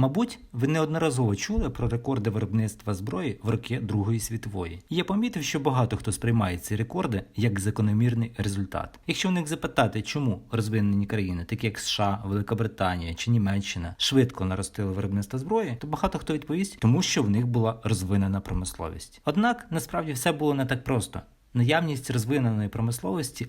Мабуть, ви неодноразово чули про рекорди виробництва зброї в роки Другої світової. Я помітив, що багато хто сприймає ці рекорди як закономірний результат. Якщо в них запитати, чому розвинені країни, такі як США, Велика Британія чи Німеччина, швидко наростили виробництво зброї, то багато хто відповість, тому що в них була розвинена промисловість. Однак насправді все було не так просто. Наявність розвиненої промисловості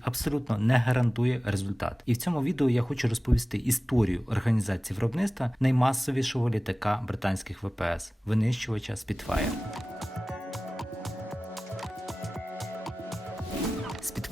абсолютно не гарантує результат. І в цьому відео я хочу розповісти історію організації виробництва наймасовішого літака британських ВПС винищувача Spitfire.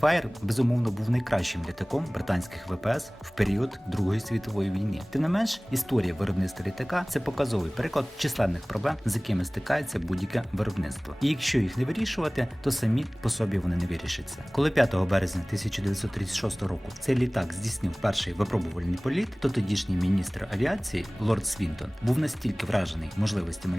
Spitfire, безумовно був найкращим літаком британських ВПС в період Другої світової війни. Тим не менш, історія виробництва літака це показовий приклад численних проблем, з якими стикається будь-яке виробництво. І якщо їх не вирішувати, то самі по собі вони не вирішаться. Коли 5 березня 1936 року цей літак здійснив перший випробувальний політ, то тодішній міністр авіації Лорд Свінтон був настільки вражений можливостями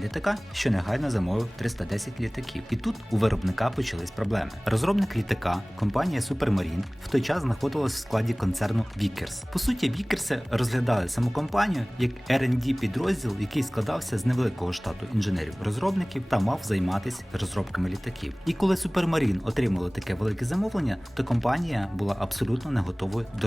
літака, що негайно замовив 310 літаків. І тут у виробника почались проблеми. Розробник літака, компанія Supermarine, в той час знаходилась в складі концерну Vickers. По суті, Вікерси розглядали саму компанію як R&D підрозділ, який складався з невеликого штату інженерів-розробників та мав займатися розробками літаків. І коли Supermarine отримала таке велике замовлення, то компанія була абсолютно не готовою до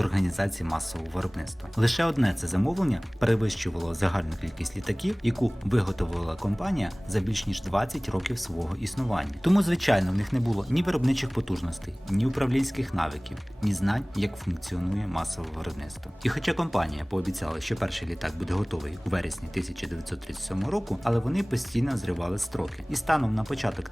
організації масового виробництва. Лише одне це замовлення перевищувало загальну кількість літаків, яку виготовила компанія за більш ніж 20 років свого існування. Тому, звичайно, в них не було ні виробничих потужностей, ні управлінських навиків, ні знань, як функціонує масове виробництво. І хоча компанія пообіцяла, що перший літак буде готовий у вересні 1937 року, але вони постійно зривали строки. І станом на початок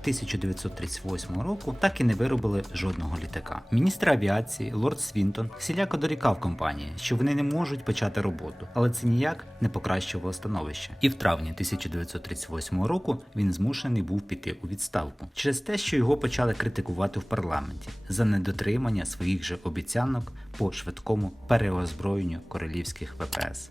1938 року так і не виробили жодного літака. Міністр авіації Лорд Свінтон всіляко дорікав компанії, що вони не можуть почати роботу, але це ніяк не покращувало становище. І в травні 1938 року він змушений був піти у відставку через те, що його почали критикувати в парламенті за недотримання своїх же обіцянок по швидкому переозброєнню королівських ВПС. В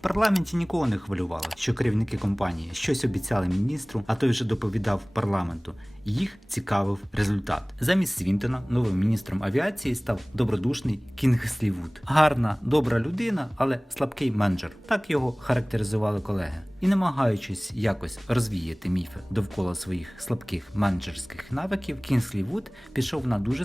парламенті нікого не хвилювало, що керівники компанії щось обіцяли міністру, а той вже доповідав парламенту. Їх цікавив результат. Замість Свінтона новим міністром авіації став добродушний Кінгслі Вуд. Гарна, добра людина, але слабкий менеджер. Так його характеризували колеги. І намагаючись якось розвіяти міфи довкола своїх слабких менеджерських навиків, Кінслі Вуд пішов на дуже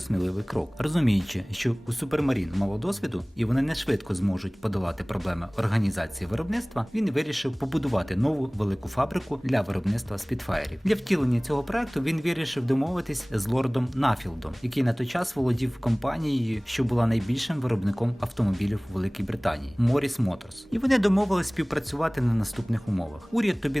сміливий крок, розуміючи, що у Супермарін мало досвіду і вони не швидко зможуть подолати проблеми організації виробництва. Він вирішив побудувати нову велику фабрику для виробництва спідфаєрів. Для втілення цього проекту він вирішив домовитись з лордом Нафілдом, який на той час володів компанією, що була найбільшим виробником автомобілів у Великій Британії Morris Motors. І вони домовились співпрацювати на наступних умовах. Уряд тобі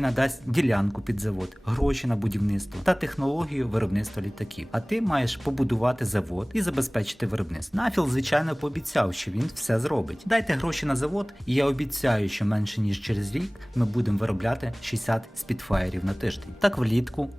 надасть ділянку під завод, гроші на будівництво та технологію виробництва літаків. А ти маєш побудувати завод і забезпечити виробництво. Нафіл, звичайно, пообіцяв, що він все зробить. Дайте гроші на завод, і я обіцяю, що менше ніж через рік ми будемо виробляти 60 спідфаєрів на тиждень. Так влітку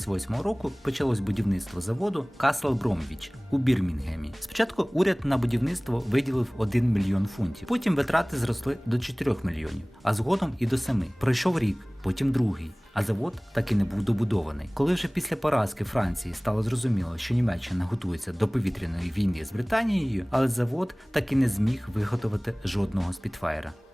1938 року почалось будівництво заводу Касл Бромвіч у Бірмінгемі. Спочатку уряд на будівництво виділив 1 мільйон фунтів. Потім витрати зросли до 4 мільйонів, а згодом і до 7. Пройшов рік, потім другий. А завод так і не був добудований. Коли вже після поразки Франції стало зрозуміло, що Німеччина готується до повітряної війни з Британією, але завод так і не зміг виготовити жодного спідфаєра.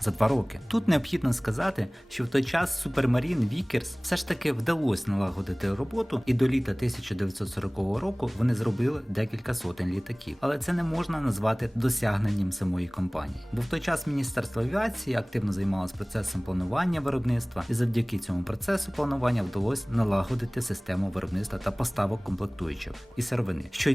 За два роки тут необхідно сказати, що в той час Supermarine Vickers все ж таки вдалося налагодити роботу, і до літа 1940 року вони зробили декілька сотень літаків. Але це не можна назвати досягненням самої компанії. Бо в той час Міністерство авіації активно займалося процесом планування виробництва, і завдяки цьому процесу планування вдалося налагодити систему виробництва та поставок комплектуючих і сировини, що й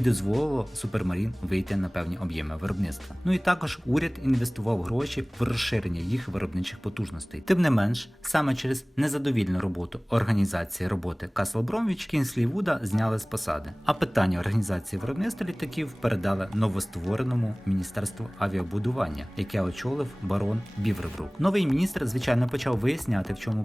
дозволило Supermarine вийти на певні об'єми виробництва. Ну і також уряд інвестував гроші в розширення їх виробничих потужностей. Тим не менш, саме через незадовільну роботу організації роботи Касл Бромвіч Кінслі Вуда зняли з посади. А питання організації виробництва літаків передали новоствореному міністерству авіабудування, яке очолив барон Бівреврук. Новий міністр, звичайно, почав виясняти, в чому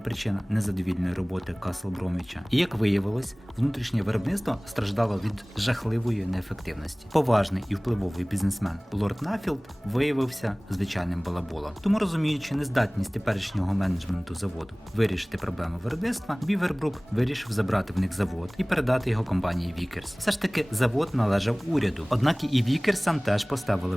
причина незадовільної роботи Касл Бромвіча. І як виявилось, внутрішнє виробництво страждало від жахливої неефективності. Поважний і впливовий бізнесмен Лорд Нафілд виявився звичайним балаболом. Тому розуміє Розуміючи нездатність теперішнього менеджменту заводу вирішити проблему виробництва, Бівергруп вирішив забрати в них завод і передати його компанії Вікерс. Все ж таки, завод належав уряду. Однак і Вікерсам теж поставили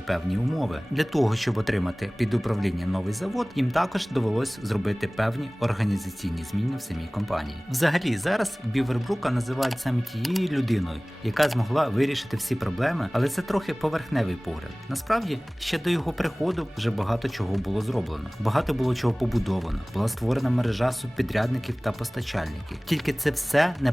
певні умови. Для того, щоб отримати під управління новий завод, їм також довелось зробити певні організаційні зміни в самій компанії. Взагалі, зараз Бівербрука називають саме тією людиною, яка змогла вирішити всі проблеми, але це трохи поверхневий погляд. Насправді, ще до його приходу вже багато чого було зроблено. Багато було чого побудовано. Була створена мережа субпідрядників та постачальників. Тільки це все не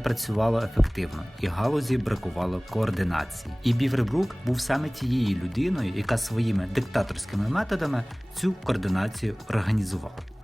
працювало ефективно, і галузі бракувало координації. І Бівербрук був саме тією людиною, яка своїми диктаторськими методами цю координацію організував.